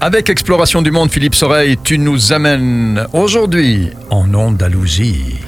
Avec Exploration du Monde, Philippe Soreille, tu nous amènes aujourd'hui en Andalousie.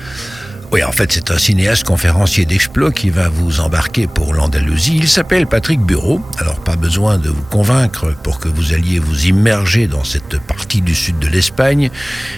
Oui, en fait, c'est un cinéaste conférencier d'Explo qui va vous embarquer pour l'Andalousie. Il s'appelle Patrick Bureau. Alors, pas besoin de vous convaincre pour que vous alliez vous immerger dans cette partie du sud de l'Espagne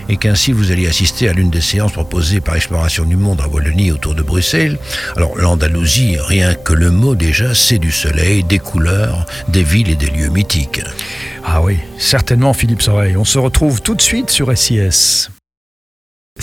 et qu'ainsi vous alliez assister à l'une des séances proposées par Exploration du Monde à Wallonie autour de Bruxelles. Alors, l'Andalousie, rien que le mot déjà, c'est du soleil, des couleurs, des villes et des lieux mythiques. Ah oui, certainement Philippe Soreille. On se retrouve tout de suite sur SIS.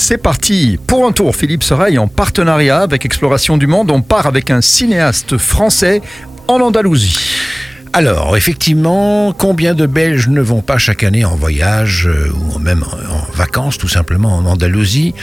C'est parti pour un tour Philippe Soreille en partenariat avec Exploration du Monde. On part avec un cinéaste français en Andalousie. Alors, effectivement, combien de Belges ne vont pas chaque année en voyage euh, ou même en vacances, tout simplement en Andalousie?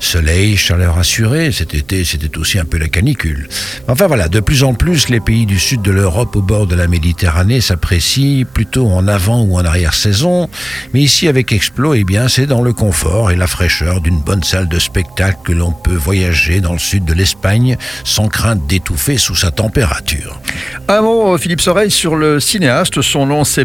Soleil, chaleur assurée, cet été c'était aussi un peu la canicule. Enfin voilà, de plus en plus, les pays du sud de l'Europe au bord de la Méditerranée s'apprécient plutôt en avant ou en arrière-saison. Mais ici, avec Explo, eh bien, c'est dans le confort et la fraîcheur d'une bonne salle de spectacle que l'on peut voyager dans le sud de l'Espagne sans crainte d'étouffer sous sa température. Un mot, Philippe Soreille, sur le cinéaste. Son nom, c'est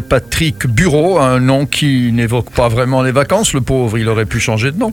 Patrick Bureau, un nom qui n'évoque pas vraiment les vacances. Le pauvre, il aurait pu changer de nom.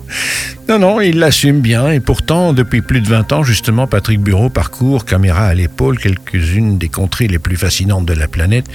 Non, non, il l'assume bien. Et pourtant, depuis plus de 20 ans, justement, Patrick Bureau parcourt, caméra à l'épaule, quelques-unes des contrées les plus fascinantes de la planète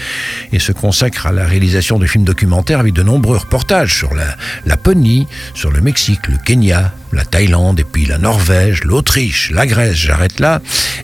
et se consacre à la réalisation de films documentaires avec de nombreux reportages sur la Laponie, sur le Mexique, le Kenya, la Thaïlande et puis la Norvège, l'Autriche, la Grèce, j'arrête là,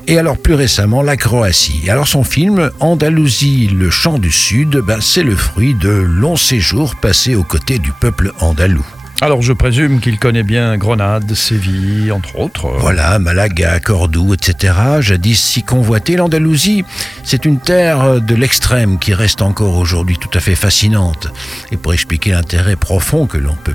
et alors plus récemment la Croatie. Alors son film Andalousie, le chant du Sud, ben, c'est le fruit de longs séjours passés aux côtés du peuple andalou. Alors je présume qu'il connaît bien Grenade, Séville, entre autres. Voilà, Malaga, Cordoue, etc. Jadis si convoité, l'Andalousie, c'est une terre de l'extrême qui reste encore aujourd'hui tout à fait fascinante. Et pour expliquer l'intérêt profond que l'on peut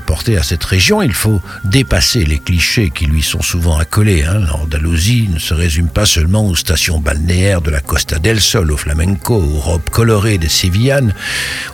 porter à cette région, il faut dépasser les clichés qui lui sont souvent accolés. Hein. L'Andalousie ne se résume pas seulement aux stations balnéaires de la Costa del Sol, au flamenco, aux robes colorées des Sévillanes,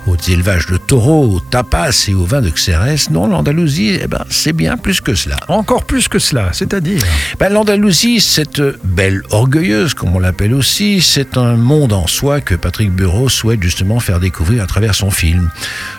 aux élevages de taureaux, aux tapas et aux vins de Xérès. Non, l'Andalousie eh ben, c'est bien plus que cela. Encore plus que cela, c'est-à-dire ben, L'Andalousie, cette belle orgueilleuse, comme on l'appelle aussi, c'est un monde en soi que Patrick Bureau souhaite justement faire découvrir à travers son film.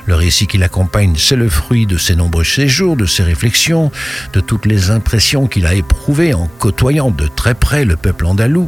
Le récit qui l'accompagne, c'est le fruit de ses nombreux séjours, de ses réflexions, de toutes les impressions qu'il a éprouvées en côtoyant de très près le peuple andalou.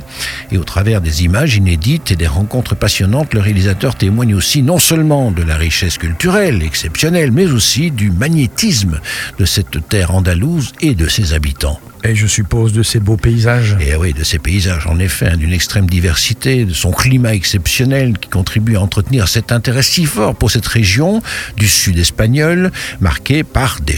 Et au travers des images inédites et des rencontres passionnantes, le réalisateur témoigne aussi non seulement de la richesse culturelle exceptionnelle, mais aussi du magnétisme de cette terre andalouse et de ses habitants. Et je suppose de ces beaux paysages. Et oui, de ces paysages, en effet, d'une extrême diversité, de son climat exceptionnel qui contribue à entretenir cet intérêt si fort pour cette région du sud espagnol, marquée par des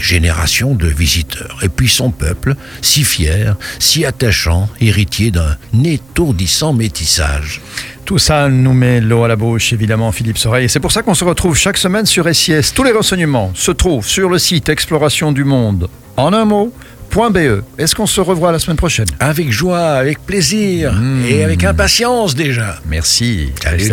générations de visiteurs. Et puis son peuple, si fier, si attachant, héritier d'un étourdissant métissage. Tout ça nous met l'eau à la bouche, évidemment, Philippe Soreille. Et c'est pour ça qu'on se retrouve chaque semaine sur SIS. Tous les renseignements se trouvent sur le site Exploration du Monde. En un mot, .be. Est-ce qu'on se revoit la semaine prochaine? Avec joie, avec plaisir et avec impatience déjà. Merci. Salut,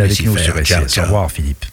avec nous sur SIS. Au revoir, Philippe.